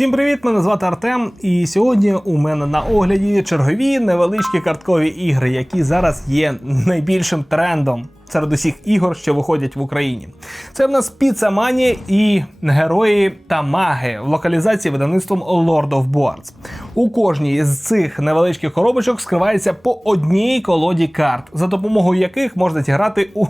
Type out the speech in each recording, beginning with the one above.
Всім привіт! Мене звати Артем, і сьогодні у мене на огляді чергові невеличкі карткові ігри, які зараз є найбільшим трендом серед усіх ігор, що виходять в Україні. Це в нас Піцамані і герої та маги в локалізації видавництвом Lord of Boards. У кожній з цих невеличких коробочок скривається по одній колоді карт, за допомогою яких можна зіграти у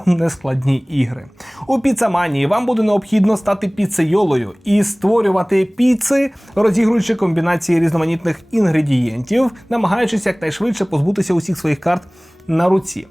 нескладні ігри. У піцаманії вам буде необхідно стати піцейолою і створювати піци, розігруючи комбінації різноманітних інгредієнтів, намагаючись якнайшвидше позбутися усіх своїх карт на руці.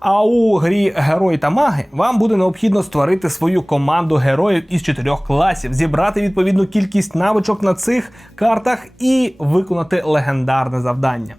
А у грі Герої та маги вам буде необхідно створити свою команду героїв із чотирьох класів, зібрати відповідну кількість навичок на цих картах і виконати легендарне завдання.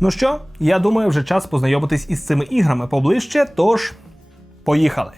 Ну що, я думаю, вже час познайомитись із цими іграми поближче, тож поїхали.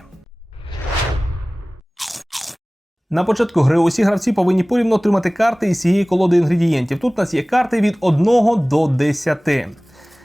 На початку гри усі гравці повинні порівно отримати карти із цієї колоди інгредієнтів. Тут у нас є карти від 1 до 10.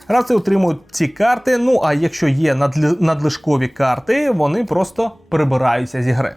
Гравці отримують ці карти. Ну а якщо є надлишкові карти, вони просто прибираються зі гри.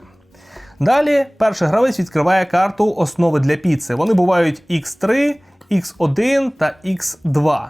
Далі перший гравець відкриває карту основи для піци. Вони бувають X3, X1 та X2.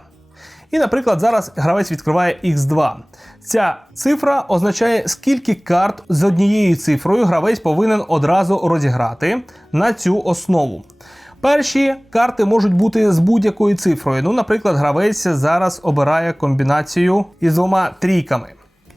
І, наприклад, зараз гравець відкриває X2. Ця цифра означає, скільки карт з однією цифрою гравець повинен одразу розіграти на цю основу. Перші карти можуть бути з будь-якою цифрою. Ну, наприклад, гравець зараз обирає комбінацію із двома трійками.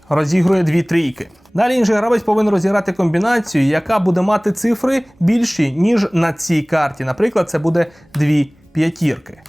Розігрує дві трійки. Далі інший гравець повинен розіграти комбінацію, яка буде мати цифри більші, ніж на цій карті. Наприклад, це буде дві п'ятірки.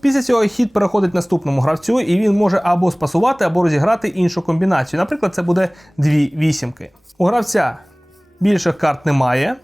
Після цього хід переходить наступному гравцю, і він може або спасувати, або розіграти іншу комбінацію. Наприклад, це буде дві вісімки. У гравця більших карт немає,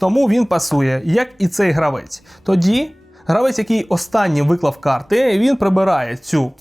тому він пасує, як і цей гравець. Тоді гравець, який останнім виклав карти, він прибирає цю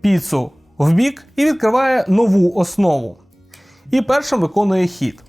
піцу в бік і відкриває нову основу. І першим виконує хід.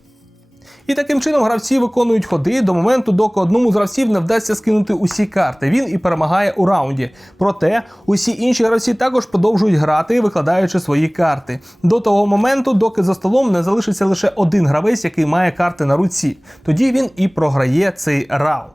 І таким чином гравці виконують ходи до моменту, доки одному з гравців не вдасться скинути усі карти. Він і перемагає у раунді. Проте усі інші гравці також продовжують грати, викладаючи свої карти. До того моменту, доки за столом не залишиться лише один гравець, який має карти на руці. Тоді він і програє цей раунд.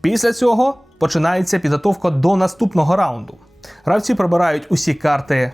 Після цього починається підготовка до наступного раунду. Гравці прибирають усі карти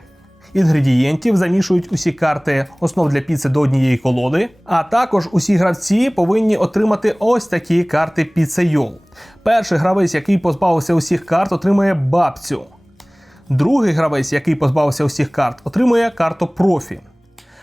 інгредієнтів, замішують усі карти основ для піци до однієї колоди. А також усі гравці повинні отримати ось такі карти піцейол. Перший гравець, який позбавився усіх карт, отримує бабцю. Другий гравець, який позбавився усіх карт, отримує карту профі.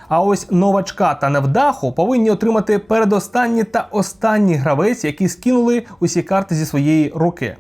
А ось новачка та невдаху повинні отримати передостанній та останній гравець, які скинули усі карти зі своєї руки.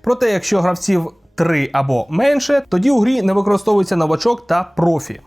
Проте, якщо гравців 3 або менше, тоді у грі не використовується новачок та профі.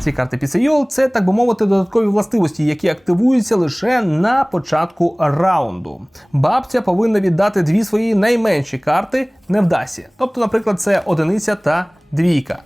Ці карти піцейол це, так би мовити, додаткові властивості, які активуються лише на початку раунду. Бабця повинна віддати дві свої найменші карти невдасі. Тобто, наприклад, це одиниця та двійка.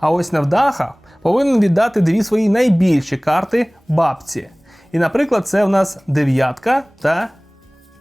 А ось невдаха повинен віддати дві свої найбільші карти бабці. І, наприклад, це в нас дев'ятка та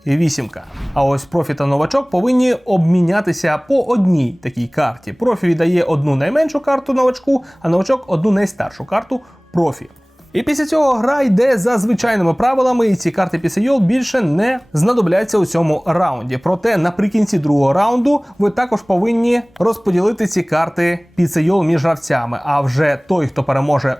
вісімка. А ось профі та новачок повинні обмінятися по одній такій карті. Профі віддає одну найменшу карту новачку, а новачок одну найстаршу карту профі. І після цього гра йде за звичайними правилами, і ці карти пісейол більше не знадобляться у цьому раунді. Проте наприкінці другого раунду ви також повинні розподілити ці карти піцейол між гравцями. А вже той, хто переможе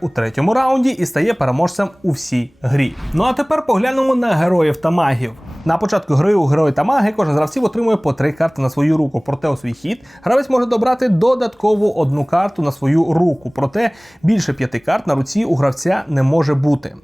у третьому раунді, і стає переможцем у всій грі. Ну а тепер поглянемо на героїв та магів. На початку гри у герої та маги кожен з гравців отримує по три карти на свою руку. Проте у свій хід гравець може добрати додаткову одну карту на свою руку. Проте більше п'яти карт на руці у гравця не може бути.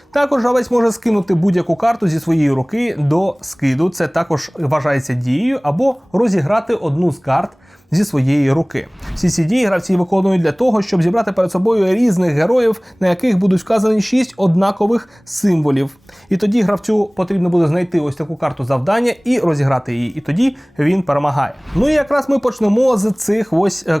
Також гравець може скинути будь-яку карту зі своєї руки до скиду. Це також вважається дією, або розіграти одну з карт зі своєї руки. Всі ці дії гравці виконують для того, щоб зібрати перед собою різних героїв, на яких будуть вказані шість однакових символів. І тоді гравцю потрібно буде знайти ось таку карту завдання і розіграти її. І тоді він перемагає. Ну і якраз ми почнемо з цих ось е,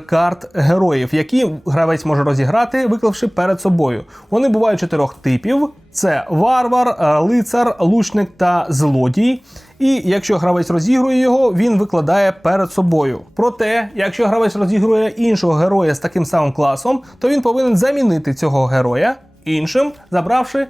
карт героїв, які гравець може розіграти, виклавши перед собою. Вони бувають чотирьох типів: це варвар, е, лицар, лучник та злодій. І якщо гравець розігрує його, він викладає перед собою. Проте, якщо гравець розігрує іншого героя з таким самим класом, то він повинен замінити цього героя іншим, забравши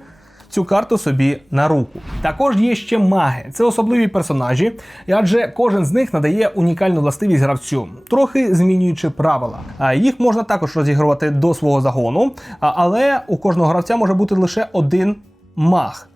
цю карту собі на руку. Також є ще маги. Це особливі персонажі, адже кожен з них надає унікальну властивість гравцю, трохи змінюючи правила. Їх можна також розігрувати до свого загону, але у кожного гравця може бути лише один маг.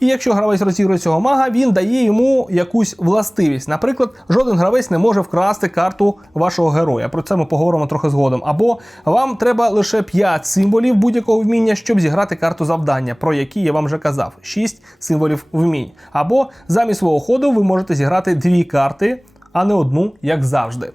І якщо гравець розігрує цього мага, він дає йому якусь властивість. Наприклад, жоден гравець не може вкрасти карту вашого героя. Про це ми поговоримо трохи згодом. Або вам треба лише 5 символів будь-якого вміння, щоб зіграти карту завдання, про які я вам вже казав. 6 символів вмінь. Або замість свого ходу ви можете зіграти дві карти, а не одну, як завжди.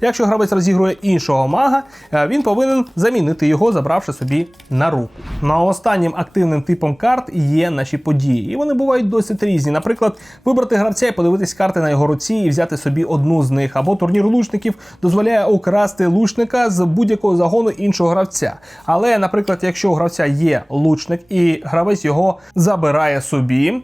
Якщо гравець розігрує іншого мага, е, він повинен замінити його, забравши собі на руку. На останнім активним типом карт є наші події, і вони бувають досить різні. Наприклад, вибрати гравця і подивитись карти на його руці і взяти собі одну з них. Або турнір лучників дозволяє украсти лучника з будь-якого загону іншого гравця. Але, наприклад, якщо у гравця є лучник і гравець його забирає собі,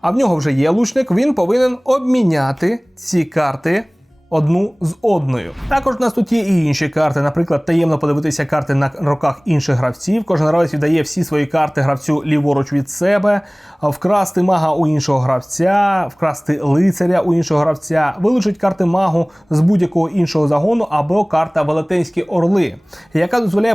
а в нього вже є лучник, він повинен обміняти ці карти одну з одною. Також у нас тут є і інші карти, наприклад, таємно подивитися карти на руках інших гравців. Кожен гравець віддає всі свої карти гравцю ліворуч від себе, вкрасти мага у іншого гравця, вкрасти лицаря у іншого гравця, вилучить карти магу з будь-якого іншого загону або карта Велетенські Орли, яка дозволяє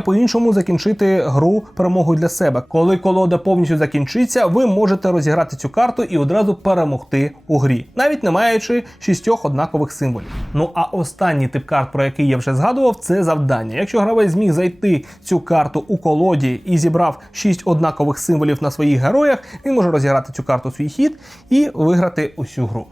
по-іншому закінчити гру перемогою для себе. Коли колода повністю закінчиться, ви можете розіграти цю карту і одразу перемогти у грі, навіть не маючи шістьох однакових символів. Ну а останній тип карт, про який я вже згадував, це завдання. Якщо гравець зміг зайти цю карту у колоді і зібрав шість однакових символів на своїх героях, він може розіграти цю карту свій хід і виграти усю гру.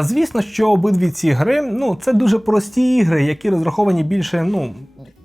Звісно, що обидві ці гри ну, це дуже прості ігри, які розраховані більше, ну,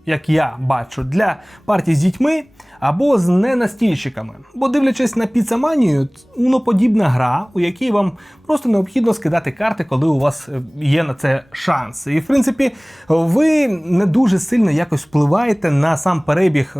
як я бачу, для партій з дітьми або з ненастільщиками. Бо дивлячись на піцаманію, уноподібна гра, у якій вам просто необхідно скидати карти, коли у вас е, є на це шанс. І в принципі, ви не дуже сильно якось впливаєте на сам перебіг е,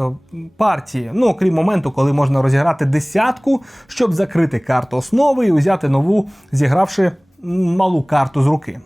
партії. Ну, окрім моменту, коли можна розіграти десятку, щоб закрити карту основи і взяти нову, зігравши малу карту з руки.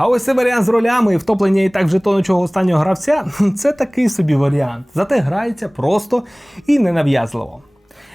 А ось цей варіант з ролями і втоплення і так в жетонучого останнього гравця це такий собі варіант. Зате грається просто і ненав'язливо.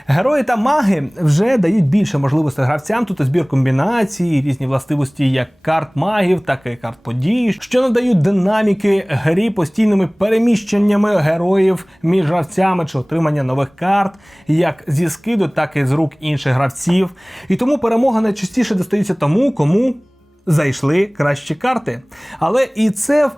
Герої та маги вже дають більше можливостей гравцям. Тут збір комбінацій, різні властивості як карт магів, так і карт подій, що надають динаміки грі постійними переміщеннями героїв між гравцями чи отримання нових карт, як зі скиду, так і з рук інших гравців. І тому перемога найчастіше достається тому, кому зайшли кращі карти. Але і це, в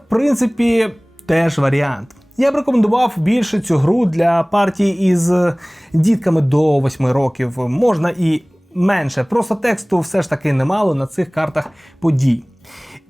принципі, теж варіант. Я б рекомендував більше цю гру для партій із дітками до 8 років. Можна і менше. Просто тексту все ж таки немало на цих картах подій.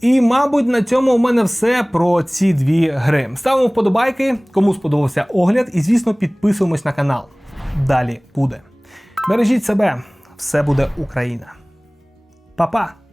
І, мабуть, на цьому у мене все про ці дві гри. Ставимо вподобайки, кому сподобався огляд, і, звісно, підписуємось на канал. Далі буде. Бережіть себе, все буде Україна. Па-па!